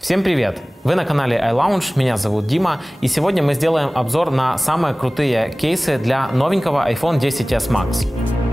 Всем привет! Вы на канале iLounge, меня зовут Дима, и сегодня мы сделаем обзор на самые крутые кейсы для новенького iPhone 10s Max.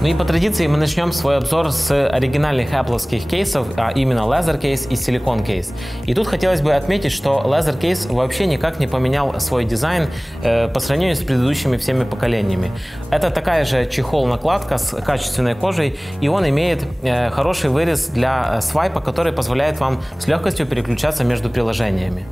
Ну и по традиции мы начнем свой обзор с оригинальных Apple кейсов, а именно Laser Case и Silicon Case. И тут хотелось бы отметить, что Laser Case вообще никак не поменял свой дизайн э, по сравнению с предыдущими всеми поколениями. Это такая же чехол-накладка с качественной кожей, и он имеет э, хороший вырез для свайпа, который позволяет вам с легкостью переключаться между приложениями.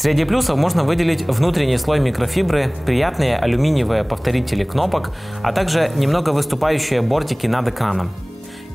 Среди плюсов можно выделить внутренний слой микрофибры, приятные алюминиевые повторители кнопок, а также немного выступающие бортики над экраном.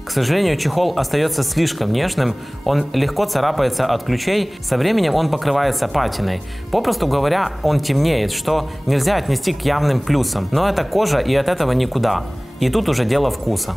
К сожалению, чехол остается слишком нежным, он легко царапается от ключей, со временем он покрывается патиной. Попросту говоря, он темнеет, что нельзя отнести к явным плюсам, но это кожа и от этого никуда. И тут уже дело вкуса.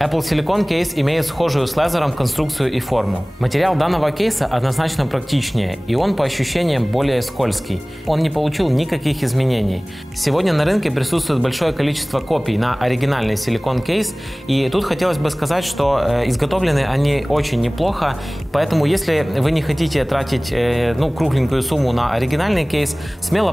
Apple Silicon кейс имеет схожую с лазером конструкцию и форму. Материал данного кейса однозначно практичнее, и он по ощущениям более скользкий. Он не получил никаких изменений. Сегодня на рынке присутствует большое количество копий на оригинальный Silicon кейс, и тут хотелось бы сказать, что э, изготовлены они очень неплохо, поэтому если вы не хотите тратить э, ну, кругленькую сумму на оригинальный кейс, смело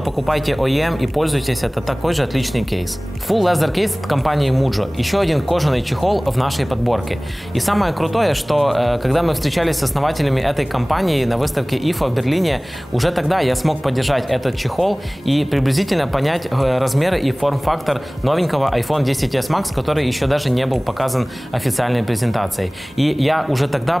покупайте OEM и пользуйтесь, это такой же отличный кейс. Full Leather кейс от компании Mujo. Еще один кожаный чехол в нашей подборке. И самое крутое, что э, когда мы встречались с основателями этой компании на выставке IFA в Берлине, уже тогда я смог поддержать этот чехол и приблизительно понять э, размеры и форм-фактор новенького iPhone 10s Max, который еще даже не был показан официальной презентацией. И я уже тогда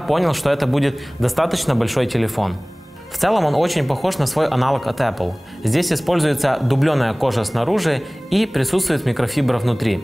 понял, что это будет достаточно большой телефон. В целом он очень похож на свой аналог от Apple. Здесь используется дубленая кожа снаружи и присутствует микрофибра внутри.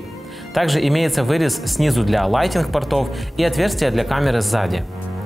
Также имеется вырез снизу для лайтинг портов и отверстие для камеры сзади.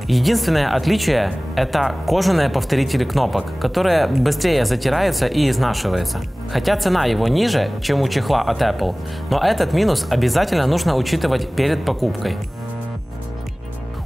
Единственное отличие – это кожаные повторители кнопок, которые быстрее затираются и изнашиваются. Хотя цена его ниже, чем у чехла от Apple, но этот минус обязательно нужно учитывать перед покупкой.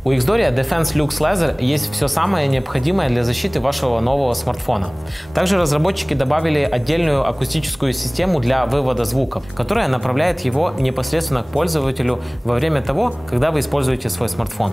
У Xdoria Defense Lux Laser есть все самое необходимое для защиты вашего нового смартфона. Также разработчики добавили отдельную акустическую систему для вывода звука, которая направляет его непосредственно к пользователю во время того, когда вы используете свой смартфон.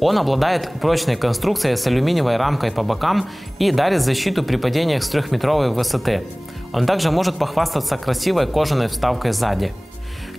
Он обладает прочной конструкцией с алюминиевой рамкой по бокам и дарит защиту при падениях с трехметровой высоты. Он также может похвастаться красивой кожаной вставкой сзади.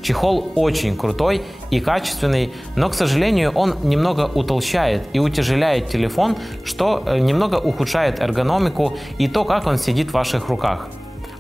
Чехол очень крутой и качественный, но, к сожалению, он немного утолщает и утяжеляет телефон, что э, немного ухудшает эргономику и то, как он сидит в ваших руках.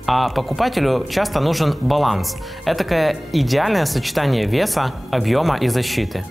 А покупателю часто нужен баланс. Это идеальное сочетание веса, объема и защиты.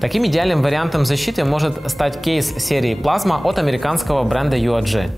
Таким идеальным вариантом защиты может стать кейс серии Plasma от американского бренда UAG.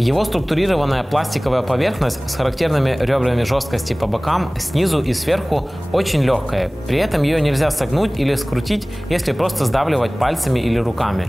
Его структурированная пластиковая поверхность с характерными ребрами жесткости по бокам, снизу и сверху очень легкая. При этом ее нельзя согнуть или скрутить, если просто сдавливать пальцами или руками.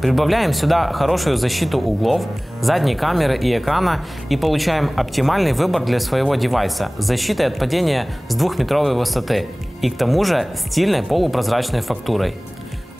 Прибавляем сюда хорошую защиту углов, задней камеры и экрана и получаем оптимальный выбор для своего девайса с защитой от падения с двухметровой высоты и к тому же стильной полупрозрачной фактурой.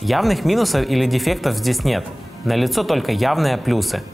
Явных минусов или дефектов здесь нет, налицо только явные плюсы –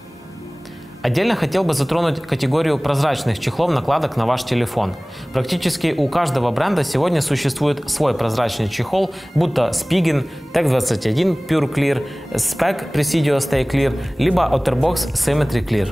Отдельно хотел бы затронуть категорию прозрачных чехлов накладок на ваш телефон. Практически у каждого бренда сегодня существует свой прозрачный чехол, будто Spigen, Tech21 Pure Clear, Spec Presidio Stay Clear, либо Otterbox Symmetry Clear.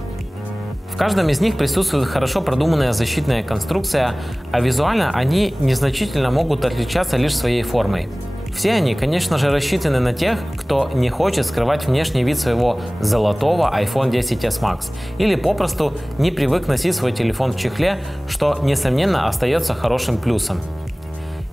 В каждом из них присутствует хорошо продуманная защитная конструкция, а визуально они незначительно могут отличаться лишь своей формой. Все они, конечно же, рассчитаны на тех, кто не хочет скрывать внешний вид своего золотого iPhone 10s Max или попросту не привык носить свой телефон в чехле, что, несомненно, остается хорошим плюсом.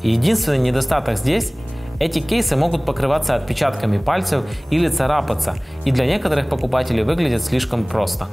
единственный недостаток здесь эти кейсы могут покрываться отпечатками пальцев или царапаться, и для некоторых покупателей выглядят слишком просто.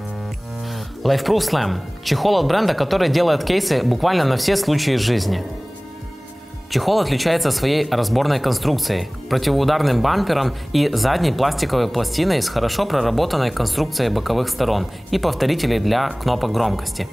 LifeProof Slam – чехол от бренда, который делает кейсы буквально на все случаи жизни – Чехол отличается своей разборной конструкцией, противоударным бампером и задней пластиковой пластиной с хорошо проработанной конструкцией боковых сторон и повторителей для кнопок громкости.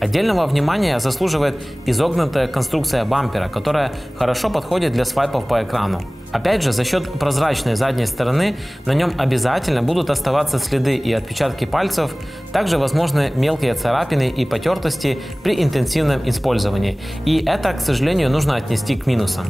Отдельного внимания заслуживает изогнутая конструкция бампера, которая хорошо подходит для свайпов по экрану. Опять же, за счет прозрачной задней стороны на нем обязательно будут оставаться следы и отпечатки пальцев, также возможны мелкие царапины и потертости при интенсивном использовании. И это, к сожалению, нужно отнести к минусам.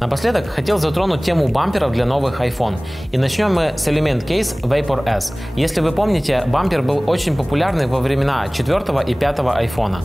Напоследок хотел затронуть тему бамперов для новых iPhone. И начнем мы с элемент кейс Vapor S. Если вы помните, бампер был очень популярный во времена 4 и 5 iPhone.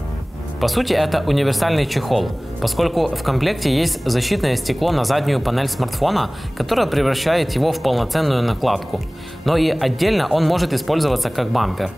По сути, это универсальный чехол, поскольку в комплекте есть защитное стекло на заднюю панель смартфона, которое превращает его в полноценную накладку. Но и отдельно он может использоваться как бампер.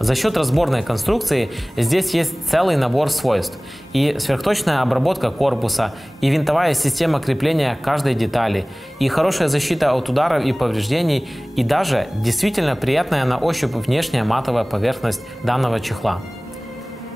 За счет разборной конструкции здесь есть целый набор свойств. И сверхточная обработка корпуса, и винтовая система крепления каждой детали, и хорошая защита от ударов и повреждений, и даже действительно приятная на ощупь внешняя матовая поверхность данного чехла.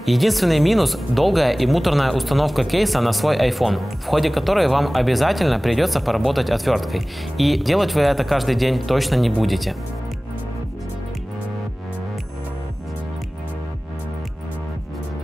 Единственный минус – долгая и муторная установка кейса на свой iPhone, в ходе которой вам обязательно придется поработать отверткой. И делать вы это каждый день точно не будете.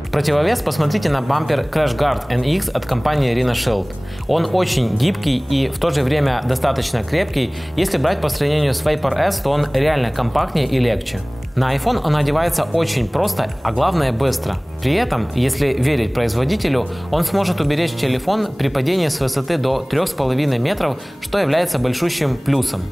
В противовес посмотрите на бампер Crash Guard NX от компании Rina Shield. Он очень гибкий и в то же время достаточно крепкий. Если брать по сравнению с Vapor S, то он реально компактнее и легче. На iPhone он одевается очень просто, а главное быстро. При этом, если верить производителю, он сможет уберечь телефон при падении с высоты до 3,5 метров, что является большущим плюсом.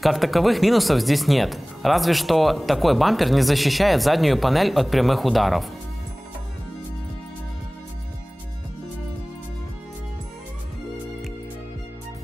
Как таковых минусов здесь нет, разве что такой бампер не защищает заднюю панель от прямых ударов.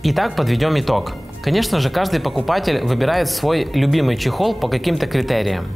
Итак, подведем итог. Конечно же, каждый покупатель выбирает свой любимый чехол по каким-то критериям.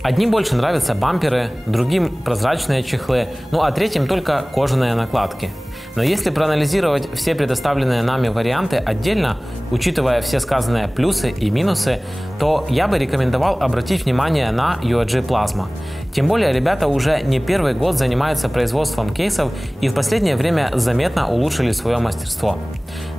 Одним больше нравятся бамперы, другим прозрачные чехлы, ну а третьим только кожаные накладки – но если проанализировать все предоставленные нами варианты отдельно, учитывая все сказанные плюсы и минусы, то я бы рекомендовал обратить внимание на UAG Plasma. Тем более ребята уже не первый год занимаются производством кейсов и в последнее время заметно улучшили свое мастерство.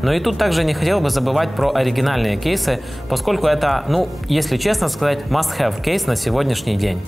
Но и тут также не хотел бы забывать про оригинальные кейсы, поскольку это, ну, если честно сказать, must-have кейс на сегодняшний день.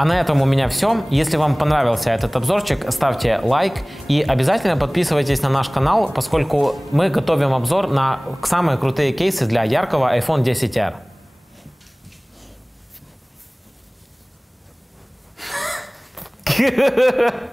А на этом у меня все. Если вам понравился этот обзорчик, ставьте лайк и обязательно подписывайтесь на наш канал, поскольку мы готовим обзор на самые крутые кейсы для яркого iPhone 10R.